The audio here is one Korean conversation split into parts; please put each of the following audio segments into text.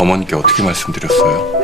어머니께 어떻게 말씀드렸어요?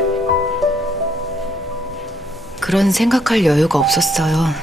그런 생각할 여유가 없었어요.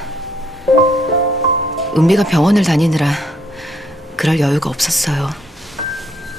은비가 병원을 다니느라 그럴 여유가 없었어요.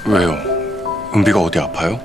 왜요? 은비가 어디 아파요?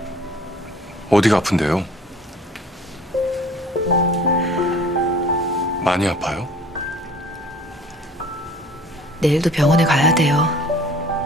어디가 아픈데요? 많이 아파요? 내일도 병원에 가야 돼요.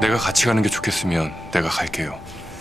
내가 같이 가는 게 좋겠으면 내가 갈게요.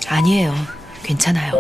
아니에요. 괜찮아요.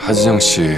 하진영 씨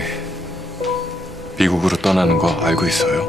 미국으로 떠나는 거 알고 있어요?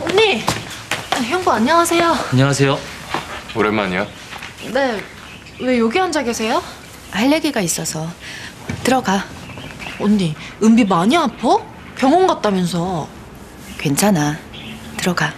언니! 아, 형부 안녕하세요. 안녕하세요. 오랜만이야. 네, 왜 여기 앉아 계세요? 할 얘기가 있어서 들어가. 언니, 은비 많이 아파? 병원 갔다면서. 괜찮아. 들어가.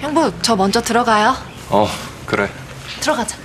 형부, 저 먼저 들어가요. 어 그래. 들어가자.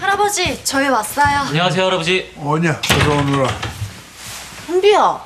할아버지, 저희 왔어요. 안녕하세요, 할아버지. 뭐냐? 어서 오너라. 은비야,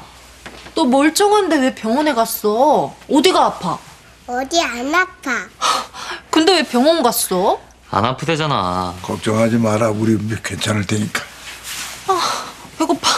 너 멀쩡한데 왜 병원에 갔어? 어디가 아파? 어디 안 아파. 근데 왜 병원 갔어? 안 아프대잖아. 걱정하지 마라. 우리 괜찮을 테니까. 배고파.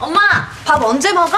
엄마, 밥 언제 먹어?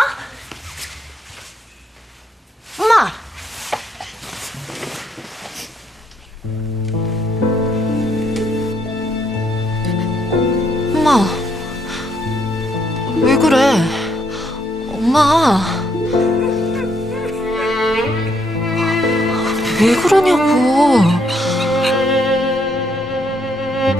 엄마. 엄마. 왜 그래? 엄마. 왜 그러냐고.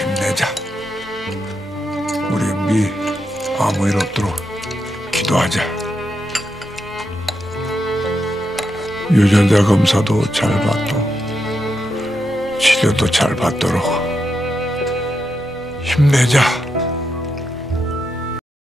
힘내자. 우리 미 아무 일 없도록 기도하자. 유전자 검사도 잘 받고 치료도 잘 받도록 힘내자.